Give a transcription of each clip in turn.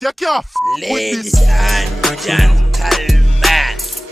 Take off. Ladies and gentlemen,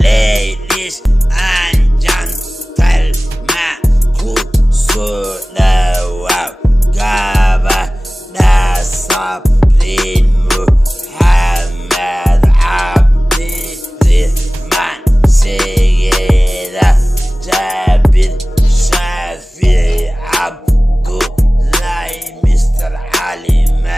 ladies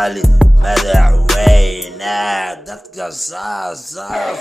علي. مدعوينا دتك صاصاص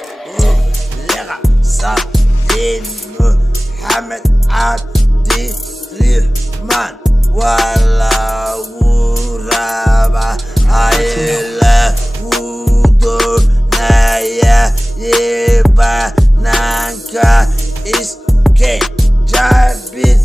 لغا صابين محمد عبدي رحمن ولا ورابا عيلة ودونا يا يبا نانكا. اسكي جابر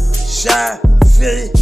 شافعي.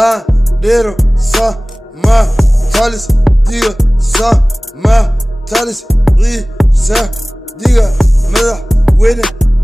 لا ديرو صا ما تالس ديغا صا ما تالس غي سا ديغا مدح وين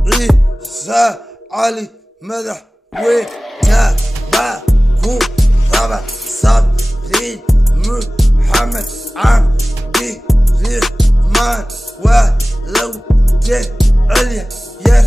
غي سا علي مدح وين با كو ربا صابرين محمد عبدي رحمن ولو جه عليا يا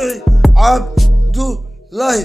Şeyh Abdullah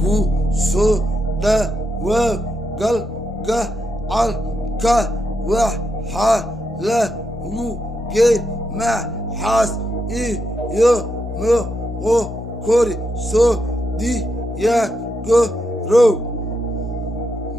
kusuda ve galga alka ve halehu gelme has iyomu o kori so diye görü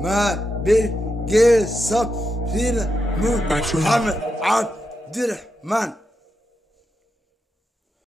ma bir gel safir Muhammed Abdurrahman